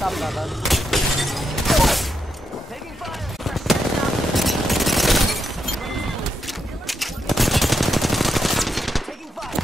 Stop brother. Taking fire. Taking fire.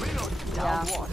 Reload. Down Yeah.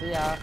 See ya.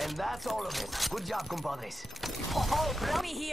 And that's all of it. Good job, compadres. Help me here.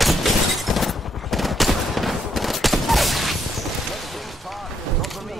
Not for me.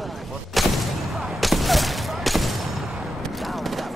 Down, down.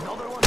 Another one.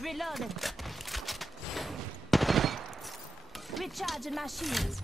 Reloading. Recharging my shields.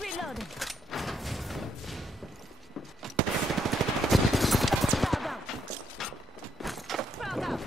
Reloading. Frag out. Frag out.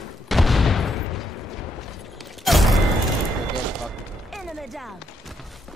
Okay, get fuck. Enemy down.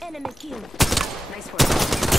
Enemy killed. Nice work.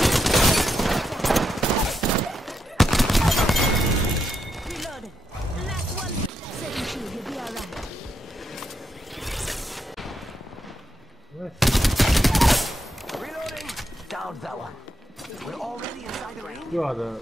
أيوه ده ما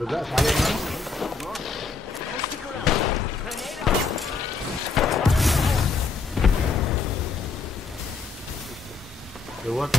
بدأش عليه. دوت.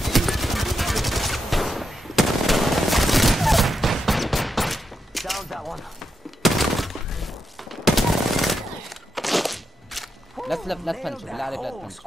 لف لف لف بنش بالله عليك لا تنش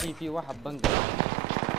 في في واحد بنجر.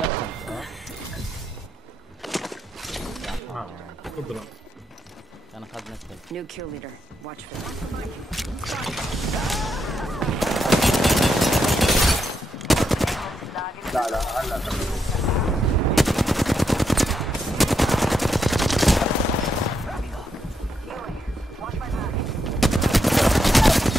لف بنش اه قدرة انا اخذنا الفيلم New kill leader. Watch for that. لا لا هلا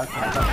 I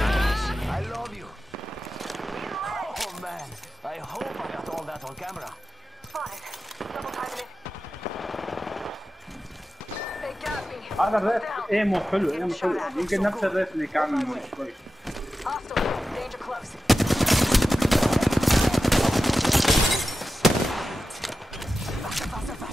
هذا الريت إيمو حلو إيمو حلو. يمكن نفس الريت اللي كان من شوي.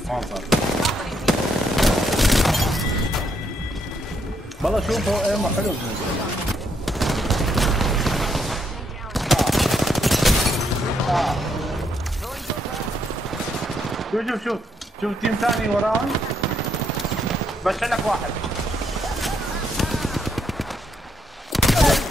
ما صار. والله شوف هو إيمو حلو. شوف شوف. شوف تيم ثاني وراهم. واحد.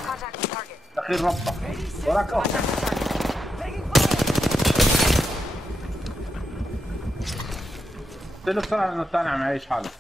Contact with target. الاخير ربطة. وراك واحد قلت له بسرعة لأنه الثاني عم يعيش حاله.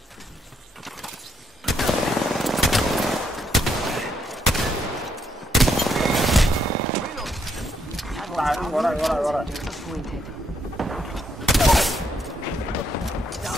وراي وراي وراي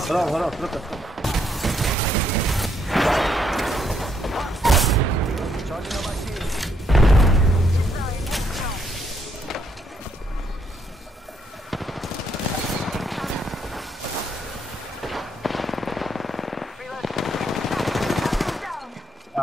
خلاص خلاص اتركه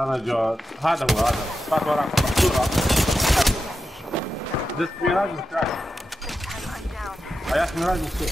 Анадьо. Гадом, гадом. Та два рака, та тура. Здесь не разница, как? А я с не разница.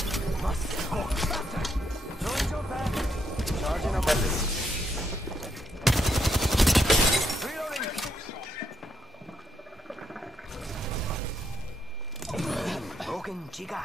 Broken Chica.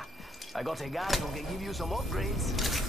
I got a guy who can give you some upgrades.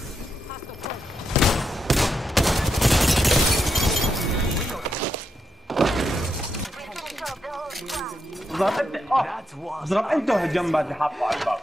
اضرب انت اوف اضرب انت وهالجنب اللي حاطه على الباب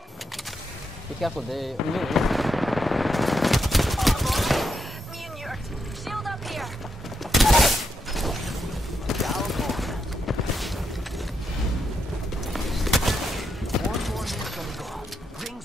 Be careful, they...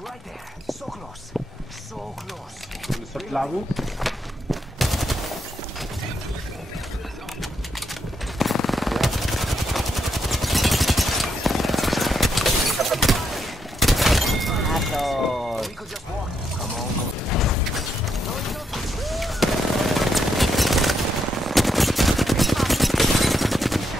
right there. So close. So close.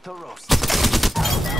Half to roast. How's that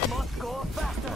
one? Must go faster.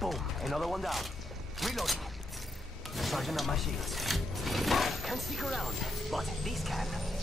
Boom, another one down. Reloading. Charging up my shields. Can't sneak around, but these can.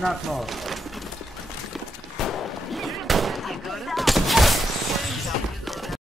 not close.